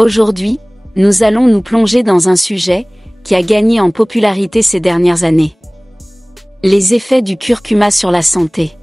Aujourd'hui, nous allons nous plonger dans un sujet qui a gagné en popularité ces dernières années. Les effets du curcuma sur la santé.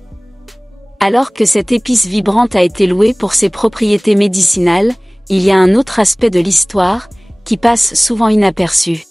Alors que cette épice vibrante a été louée pour ses propriétés médicinales, il y a un autre aspect de l'histoire, qui passe souvent inaperçu.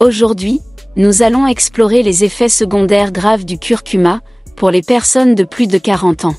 Aujourd'hui, nous allons explorer les effets secondaires graves du curcuma, pour les personnes de plus de 40 ans.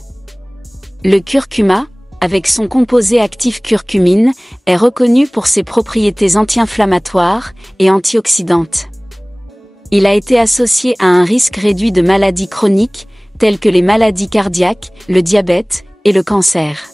Le curcuma, avec son composé actif curcumine, est reconnu pour ses propriétés anti-inflammatoires et antioxydantes. Il a été associé à un risque réduit de maladies chroniques, telles que les maladies cardiaques, le diabète et le cancer.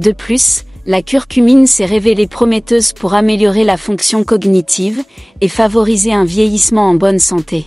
De plus, la curcumine s'est révélée prometteuse pour améliorer la fonction cognitive et favoriser un vieillissement en bonne santé.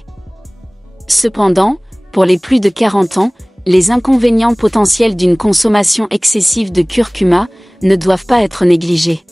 Cependant, pour les plus de 40 ans, les inconvénients potentiels d'une consommation excessive de curcuma ne doivent pas être négligés.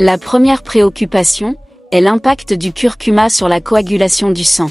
La première préoccupation est l'impact du curcuma sur la coagulation du sang.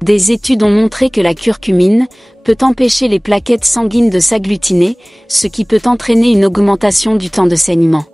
Des études ont montré que la curcumine peut empêcher les plaquettes sanguines de s'agglutiner, ce qui peut entraîner une augmentation du temps de saignement.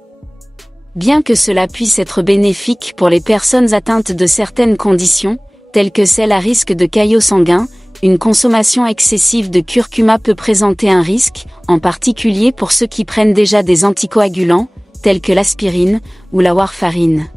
Bien que cela puisse être bénéfique pour les personnes atteintes de certaines conditions, telles que celles à risque de caillots sanguins, une consommation excessive de curcuma peut présenter un risque, en particulier pour ceux qui prennent déjà des anticoagulants, tels que l'aspirine ou la warfarine.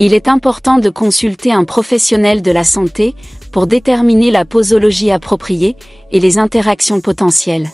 Il est important de consulter un professionnel de la santé pour déterminer la posologie appropriée et les interactions potentielles.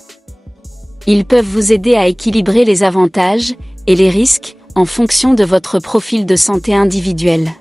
Ils peuvent vous aider à équilibrer les avantages et les risques en fonction de votre profil de santé individuel.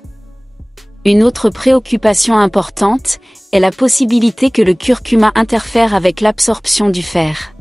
Une autre préoccupation importante est la possibilité que le curcuma interfère avec l'absorption du fer.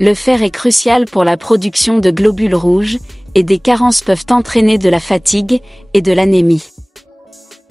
Le fer est crucial pour la production de globules rouges, et des carences peuvent entraîner de la fatigue et de l'anémie.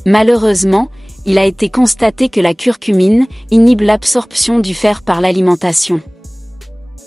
Malheureusement, il a été constaté que la curcumine inhibe l'absorption du fer par l'alimentation.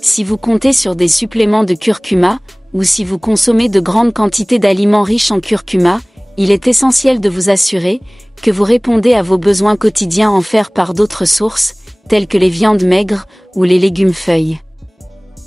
Si vous comptez sur des suppléments de curcuma, ou si vous consommez de grandes quantités d'aliments riches en curcuma, il est essentiel de vous assurer que vous répondez à vos besoins quotidiens en fer par d'autres sources, telles que les viandes maigres ou les légumes feuilles.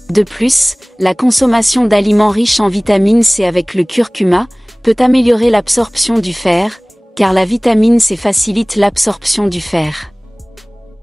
De plus, la consommation d'aliments riches en vitamine C avec le curcuma peut améliorer l'absorption du fer, car la vitamine C facilite l'absorption du fer.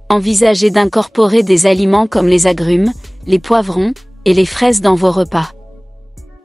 Envisagez d'incorporer des aliments comme les agrumes, les poivrons et les fraises dans vos repas.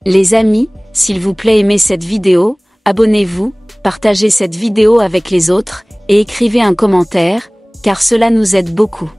Les amis, s'il vous plaît aimez cette vidéo, abonnez-vous, partagez cette vidéo avec les autres, et écrivez un commentaire, car cela nous aide beaucoup.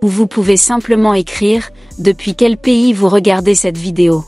Ou vous pouvez simplement écrire, depuis quel pays vous regardez cette vidéo?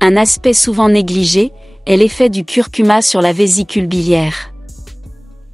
Un aspect souvent négligé, est l'effet du curcuma sur la vésicule biliaire.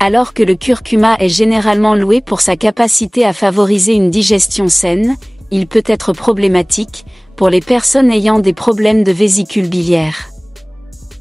Alors que le curcuma est généralement loué pour sa capacité à favoriser une digestion saine, il peut être problématique, pour les personnes ayant des problèmes de vésicule biliaire.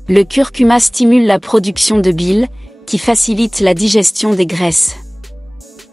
Le curcuma stimule la production de bile, qui facilite la digestion des graisses.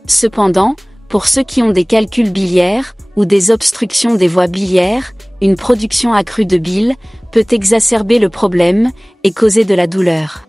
Cependant, pour ceux qui ont des calculs biliaires, ou des obstructions des voies biliaires, une production accrue de bile peut exacerber le problème et causer de la douleur.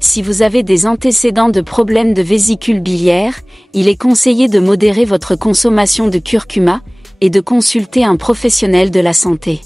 Si vous avez des antécédents de problèmes de vésicule biliaire, il est conseillé de modérer votre consommation de curcuma et de consulter un professionnel de la santé.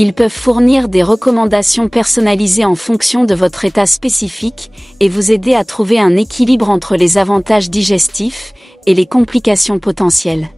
Ils peuvent fournir des recommandations personnalisées en fonction de votre état spécifique et vous aider à trouver un équilibre entre les avantages digestifs et les complications potentielles.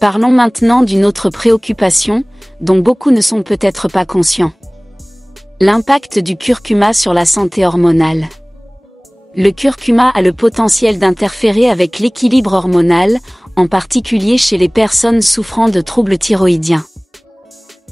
Parlons maintenant d'une autre préoccupation, dont beaucoup ne sont peut-être pas conscients. L'impact du curcuma sur la santé hormonale. Le curcuma a le potentiel d'interférer avec l'équilibre hormonal, en particulier chez les personnes souffrant de troubles thyroïdiens.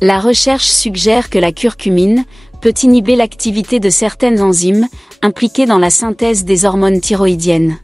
La recherche suggère que la curcumine peut inhiber l'activité de certaines enzymes impliquées dans la synthèse des hormones thyroïdiennes.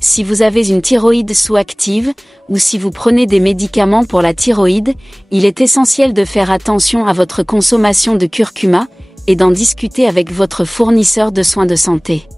Si vous avez une thyroïde sous-active, ou si vous prenez des médicaments pour la thyroïde, il est essentiel de faire attention à votre consommation de curcuma, et d'en discuter avec votre fournisseur de soins de santé.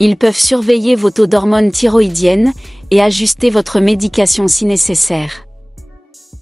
Ils peuvent surveiller vos taux d'hormones thyroïdiennes, et ajuster votre médication si nécessaire.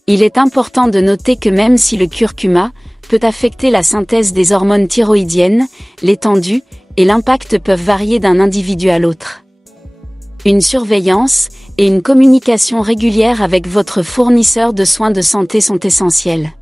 Il est important de noter que même si le curcuma peut affecter la synthèse des hormones thyroïdiennes, l'étendue et l'impact peuvent varier d'un individu à l'autre. Une surveillance et une communication régulière avec votre fournisseur de soins de santé sont essentielles.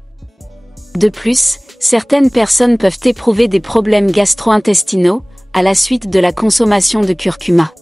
De plus, certaines personnes peuvent éprouver des problèmes gastro-intestinaux à la suite de la consommation de curcuma.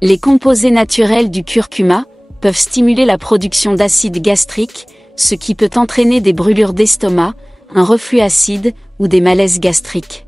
Les composés naturels du curcuma peuvent stimuler la production d'acide gastrique, ce qui peut entraîner des brûlures d'estomac, un reflux acide ou des malaises gastriques.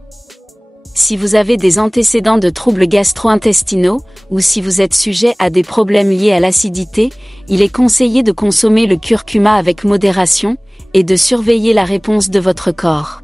Si vous avez des antécédents de troubles gastro-intestinaux, ou si vous êtes sujet à des problèmes liés à l'acidité, il est conseillé de consommer le curcuma avec modération, et de surveiller la réponse de votre corps.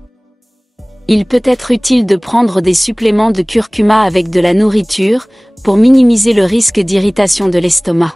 Il peut être utile de prendre des suppléments de curcuma avec de la nourriture, pour minimiser le risque d'irritation de l'estomac.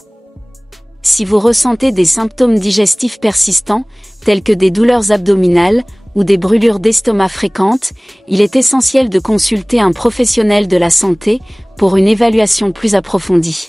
Si vous ressentez des symptômes digestifs persistants, tels que des douleurs abdominales, ou des brûlures d'estomac fréquentes, il est essentiel de consulter un professionnel de la santé pour une évaluation plus approfondie.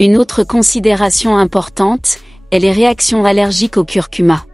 Une autre considération importante est les réactions allergiques au curcuma.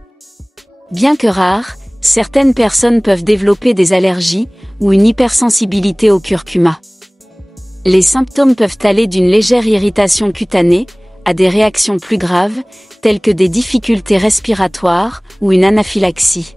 Bien que rares, certaines personnes peuvent développer des allergies ou une hypersensibilité au curcuma. Les symptômes peuvent aller d'une légère irritation cutanée à des réactions plus graves, telles que des difficultés respiratoires ou une anaphylaxie.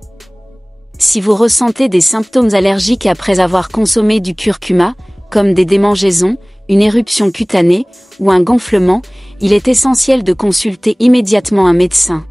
Si vous ressentez des symptômes allergiques après avoir consommé du curcuma, comme des démangeaisons, une éruption cutanée ou un gonflement, il est essentiel de consulter immédiatement un médecin.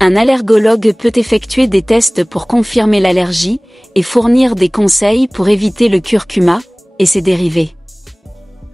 Un allergologue peut effectuer des tests pour confirmer l'allergie et fournir des conseils pour éviter le curcuma et ses dérivés.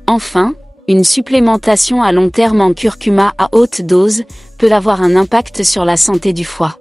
Enfin, une supplémentation à long terme en curcuma à haute dose peut avoir un impact sur la santé du foie.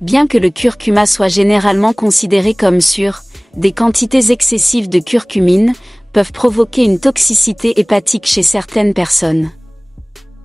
Bien que le curcuma soit généralement considéré comme sûr, des quantités excessives de curcumine peuvent provoquer une toxicité hépatique chez certaines personnes.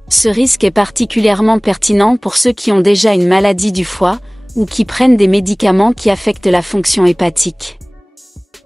Ce risque est particulièrement pertinent pour ceux qui ont déjà une maladie du foie ou qui prennent des médicaments qui affectent la fonction hépatique.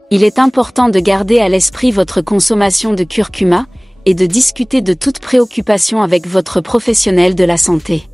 Il est important de garder à l'esprit votre consommation de curcuma et de discuter de toute préoccupation avec votre professionnel de la santé.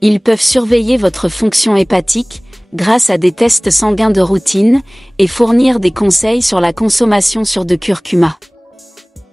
Ils peuvent surveiller votre fonction hépatique, grâce à des tests sanguins de routine, et fournir des conseils sur la consommation sur de curcuma.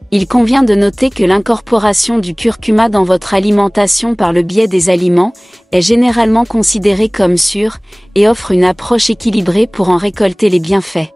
Il convient de noter que l'incorporation du curcuma dans votre alimentation par le biais des aliments est généralement considérée comme sûre et offre une approche équilibrée pour en récolter les bienfaits.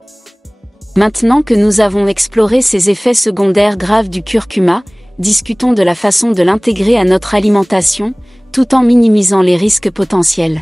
Maintenant que nous avons exploré ces effets secondaires graves du curcuma, discutons de la façon de l'intégrer à notre alimentation, tout en minimisant les risques potentiels.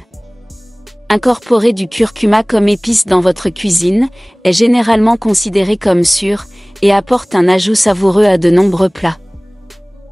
Incorporer du curcuma comme épice dans votre cuisine est généralement considéré comme sûr et apporte un ajout savoureux à de nombreux plats.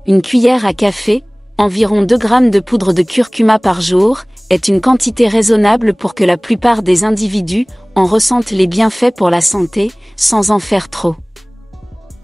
Une cuillère à café, environ 2 grammes de poudre de curcuma par jour, est une quantité raisonnable pour que la plupart des individus en ressentent les bienfaits pour la santé, sans en faire trop.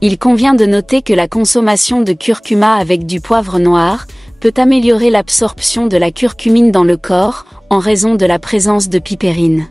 Il convient de noter que la consommation de curcuma avec du poivre noir peut améliorer l'absorption de la curcumine dans le corps, en raison de la présence de pipérine.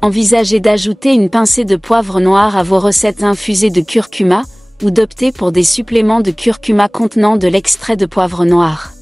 Envisagez d'ajouter une pincée de poivre noir à vos recettes infusées de curcuma, ou d'opter pour des suppléments de curcuma contenant de l'extrait de poivre noir.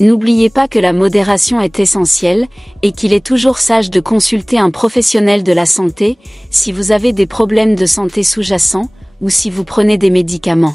N'oubliez pas que la modération est essentielle, et qu'il est toujours sage de consulter un professionnel de la santé, si vous avez des problèmes de santé sous-jacents, ou si vous prenez des médicaments.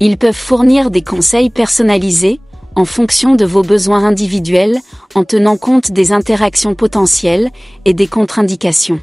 Ils peuvent fournir des conseils personnalisés, en fonction de vos besoins individuels, en tenant compte des interactions potentielles et des contre-indications.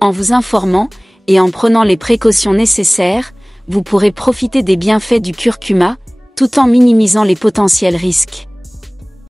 En vous informant, et en prenant les précautions nécessaires, vous pourrez profiter des bienfaits du curcuma, tout en minimisant les potentiels risques.